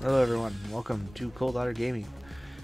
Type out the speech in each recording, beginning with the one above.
Hello everyone, welcome to Cold Otter Gaming.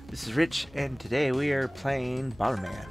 This is Rich, and today we are playing Bomberman.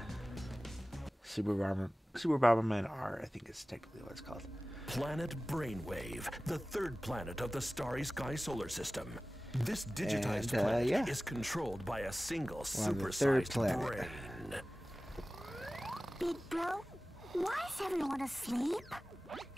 Super Bomber, Super Bomberman R, I think is technically what it's called. Planet Brainwave, the third planet of the Starry Sky solar system. This digitized And, uh, planet yeah. is controlled by a single We're on the third supersized brain. Big bro, why is everyone asleep?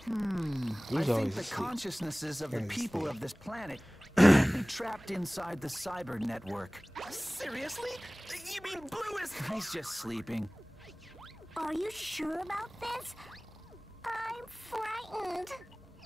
Who's I think the asleep? consciousnesses of the people asleep. of this planet might be trapped inside the cyber network. Seriously? You mean Blue is... He's just sleeping. Are you sure about this? I'm frightened.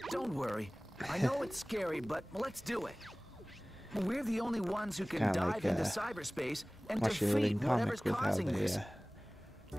Don't worry. I know it's scary, but let's do it. We're the only ones who can Kinda dive like, into uh, cyberspace and Watch your defeat whatever's with causing they this. uh,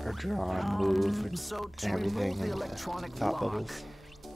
are drawn, move, and, so to everything, remove the and uh, electronic thought lock, bubbles.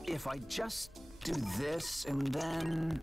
if I just do this and then...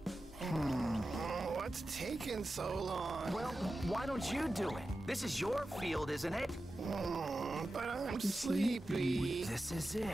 What's taking so long? Well, why don't you do it? This is your field, isn't it? Mm, but I'm sleepy. This is it.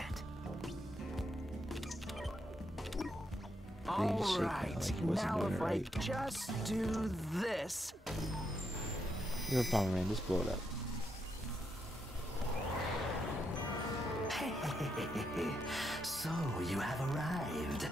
Then you just All shake it right, like he wasn't now if I right. just do this. You're a Bomberman, just blow it up. So you have arrived.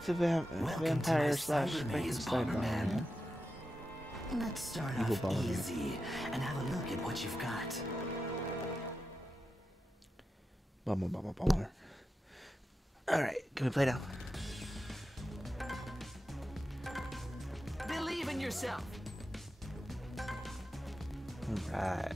It's a vam Welcome vampire slash Frankenstein. Let's start Evil off Bomberman. easy and have a look at what you've got. Bummer, bummer, bummer. Alright, can we play now? Believe in yourself. Alright.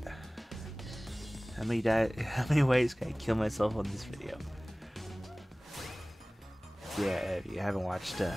How many di how many ways can I kill myself on this video? Yeah, if you haven't watched uh,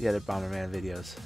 the other Bomberman videos,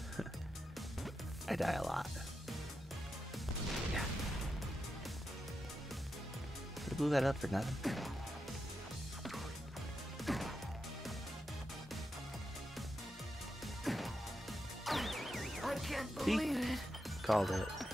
I die a lot. Yeah. I blew that up for nothing. I can't See? believe it. Called it.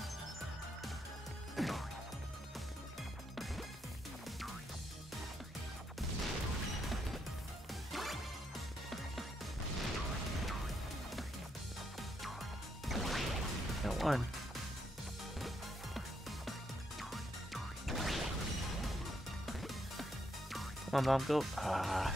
On, Mom, go. Ah.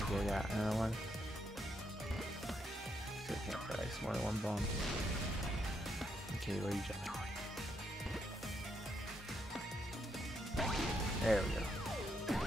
Okay, I got another one. Still can't price more than one bomb. Okay, where are you jumping? There we go.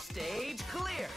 Stage clear.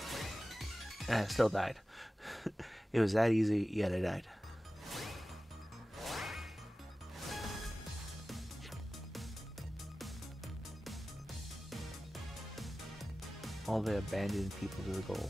And I still died. it was that easy, yet I died. All the abandoned people to the goal.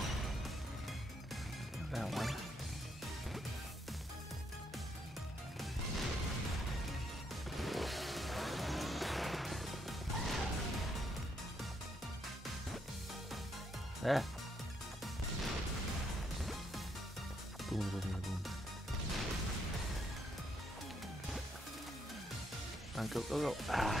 On, go, go, go. Ah.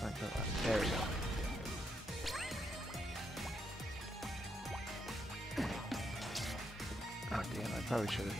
Go. There we go. Oh damn, I probably should have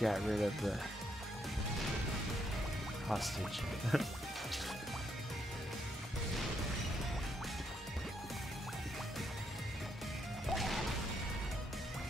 got rid of the hostage.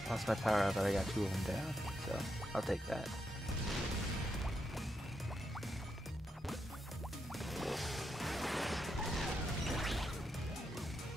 Lost my power up, but I got two of them down, so I'll take that.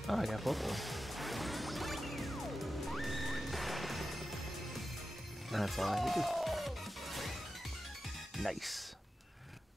Oh, I got both of them. That's all I needed. Nice.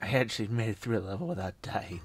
I actually made it through a level without dying.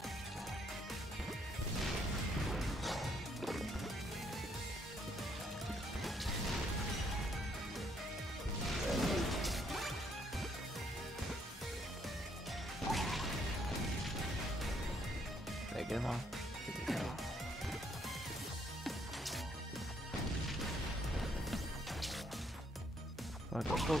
Ugh.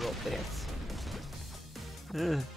Oh.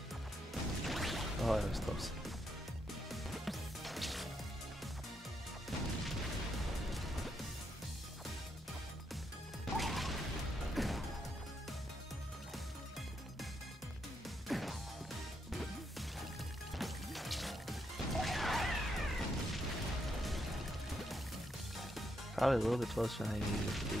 Probably a little bit closer than I needed it to be.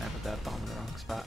I put that bomb in the wrong spot.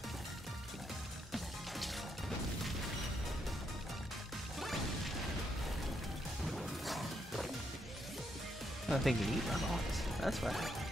I think you eat my bombs. That's right.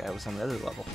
Guy was on the other level.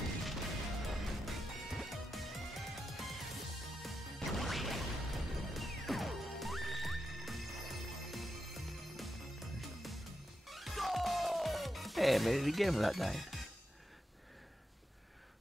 Hey, I made it again without dying.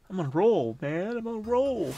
I'm on roll, man. I'm on roll.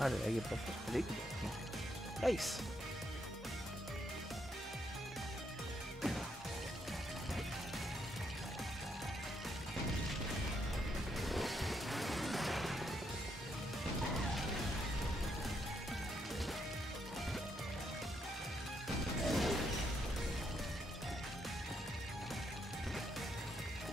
How did I get both predictable? Nice.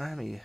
How many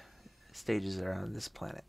stages are on this planet?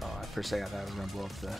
Oh, a second I thought I was gonna blow up the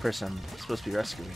person I'm supposed to be rescuing.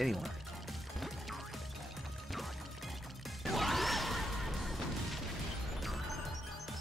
Anyone.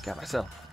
Got myself.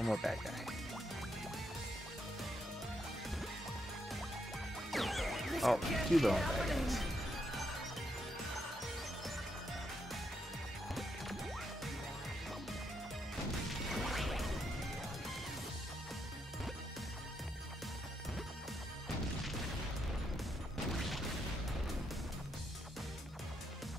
One more bad guy. Oh, two more bad guys.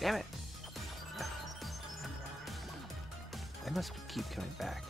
Damn it. They must keep coming back.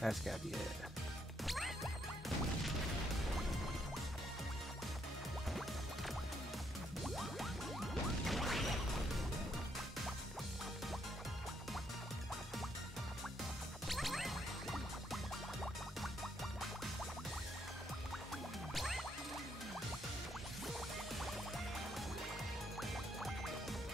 That's gotta be it.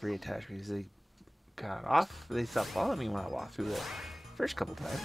They. Because they got off. They stopped following me when I walked through the first couple times.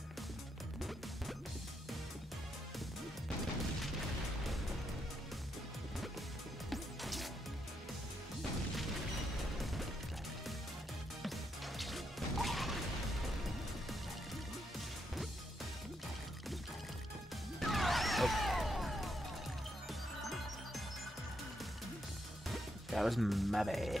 That was my bad.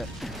I don't mean to do that.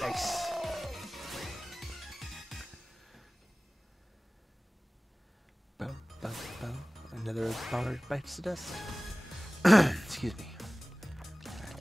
Nice. Boom, boom, boom. Another bomber bites the dust. Excuse me.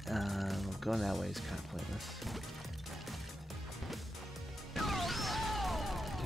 Alright, um, going that way is kind of pointless.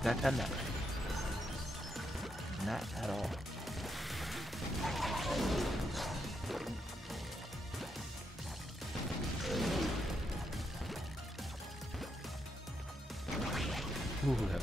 Not time that. Not at all. Ooh,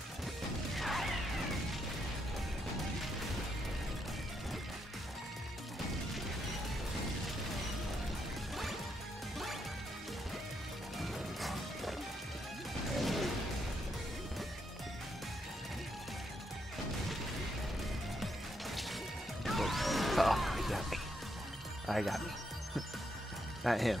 I got me. Not him,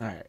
Alright.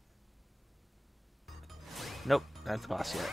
Nope, not the boss yet.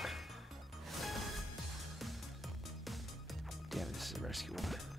Damn, this is a rescue one.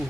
Ooh.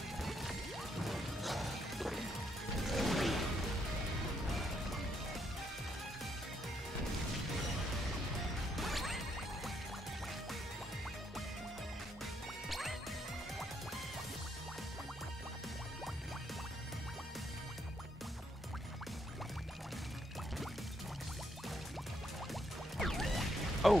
Oh!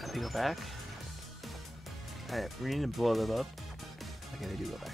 Have to go back? Alright, we need to blow them up. Okay, they do go back.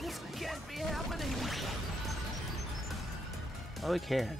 This can't be happening. Oh, it can.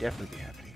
Definitely be happening.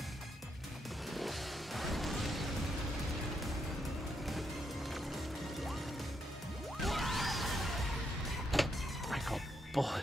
I call bull.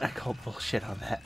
I call bullshit on that.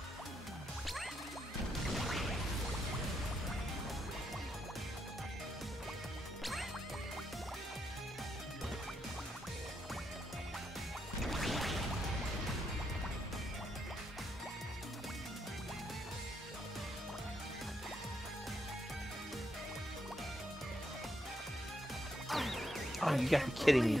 Oh, you gotta be kidding me.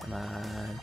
Come on.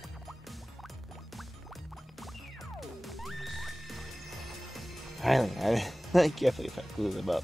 Finally, I, I can't believe I blew them up.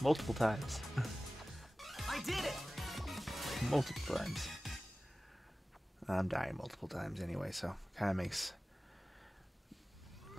Multiple times. I did it. multiple times. I'm dying multiple times anyway, so kind of makes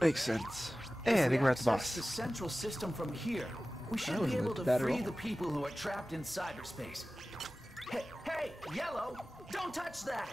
makes sense. Hey, I think we we're at the boss. The central system from here. We should wasn't be able to free the people who are trapped in cyberspace. Hey, hey, Yellow! Don't touch that!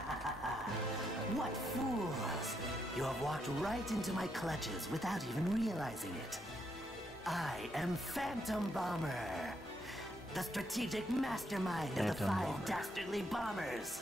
What fools! You have walked right into my clutches without even realizing it. I am Phantom Bomber, the strategic mastermind of the five Bomber. dastardly bombers.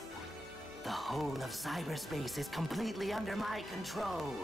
The whole of cyberspace is completely under my control.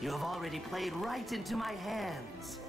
You have already played right into my hands.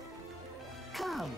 Come,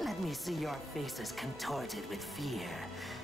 let me see your faces contorted with fear.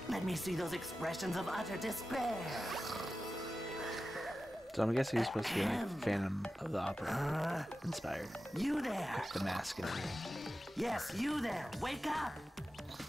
Let me see those expressions of utter despair. So I'm guessing he's supposed to be like Phantom of the Opera uh-huh. inspired. You there! The mask and everything. Yes, you there! Wake up!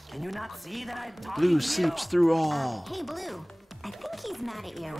Can you not see that I'm talking Blue to you? sleeps through uh, all. Hey, Blue. I think he's mad at you.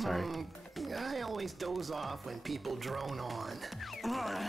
Sorry. Hmm. I always doze off when people drone on.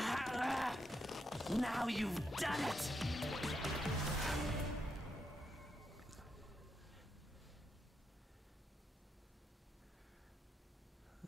Now you've done it!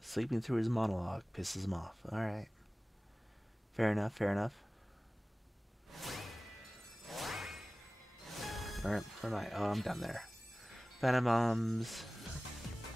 Sleeping through his monologue pisses him off. All right. Fair enough. Fair enough. Where, where am I? Oh, I'm down there. Phantom bombs.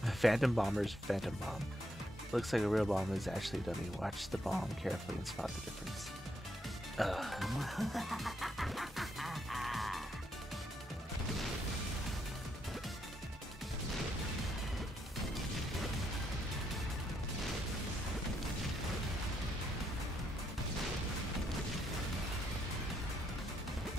Phantom bombers. Phantom bomb. Looks like a real bomb is actually a dummy. Watch the bomb carefully and spot the difference.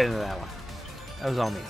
right into that one. That was all me.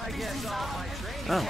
I Oh.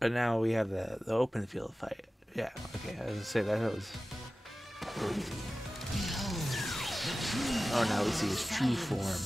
But now we have the the open field fight. Yeah, okay. I was gonna say that was. Oh, now we see his true form.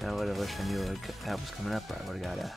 Now, what I wish I knew that was coming up. I would have got a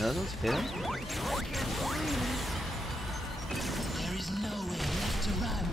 know those fit? There is nowhere left to run.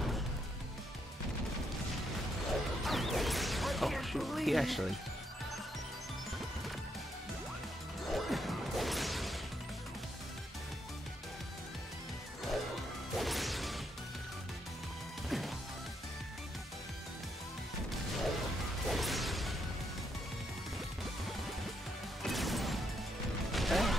Oh shoot, he actually.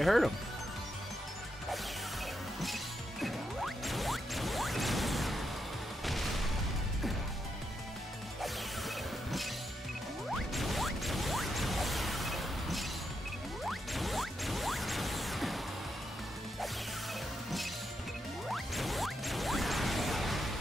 I hurt him?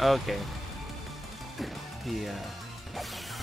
Okay. The uh,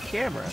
camera.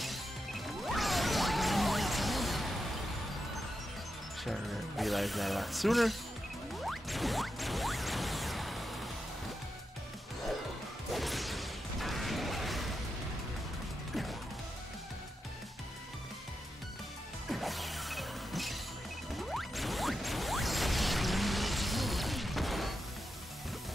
Sooner.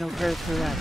No credit for that.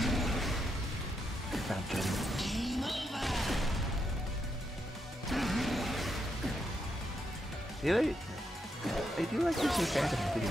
They do like using Phantom video.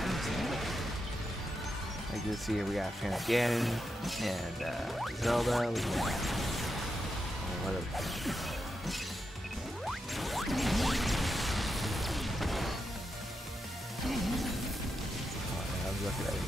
Like this here, we got Phantom Ganon and uh, Zelda. We got what other? Oh, I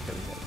because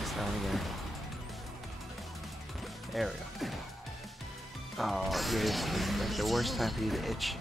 missed that one again. There we go. Oh, this is like the worst time for you to itch.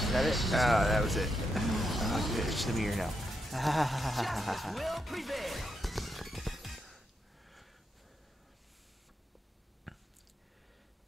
Is that it? Oh, that was it. I'll itch the mirror now.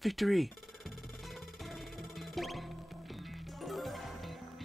Victory!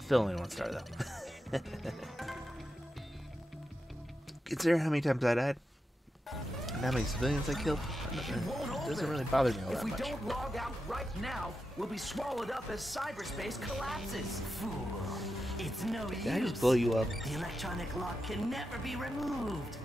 Still only one star though. Consider how many times I died. And how many civilians I killed. It doesn't really bother me all If that we much. don't log out right now, we'll be swallowed up as cyberspace collapses. Fool. It's no Did I use. just blow you up? The electronic lock can never be removed.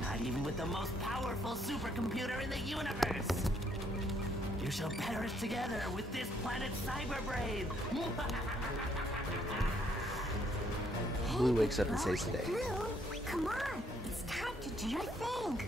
Not even with the most powerful supercomputer in the universe. You shall perish together with this planet's cyber brave. Blue wakes up and says today. Blue, come on. It's time to do your thing.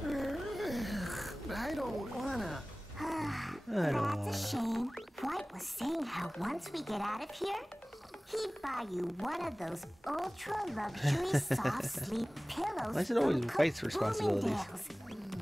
I don't wanna. I don't That's a shame. White was saying how once we get out of here, he'd buy you one of those ultra luxury soft sleep pillows. Why is it always from White's Cook responsibilities?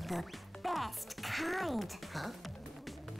The best kind. Huh?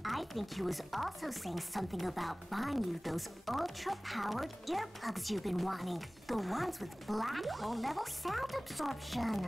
I think he was also saying something about buying you those ultra-powered earplugs you've been wanting. The ones with black hole level sound absorption.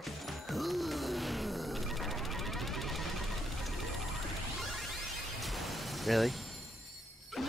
Really? Wow,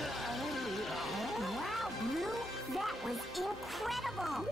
Blue, that was incredible.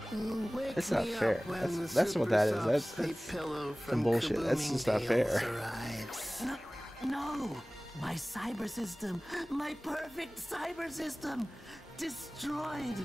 Wake That's not fair. when That's- the that's what that is. That's- that's some bullshit. That's just not fair. Bloomingdale's arrives. No, my cyber system, my perfect cyber system, destroyed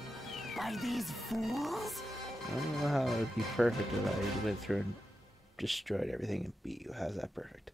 by these fools? I don't know how it would be perfect if I went through and destroyed everything and beat you. How's that perfect?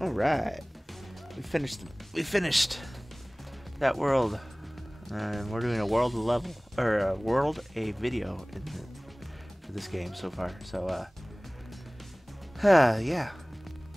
All right, we finished. We finished that world, and we're doing a world level or a world a video in the, for this game so far. So, uh, uh yeah,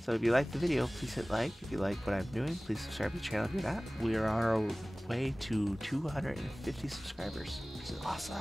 So if you like the video, please hit like. If you like what I'm doing, please subscribe to the channel if you're not. We are on our way to 250 subscribers, which is awesome.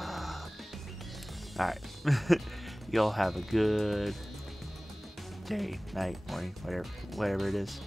Alright. Y'all have a good day, night, morning, whatever whatever it is.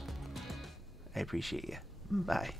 I appreciate you. Bye.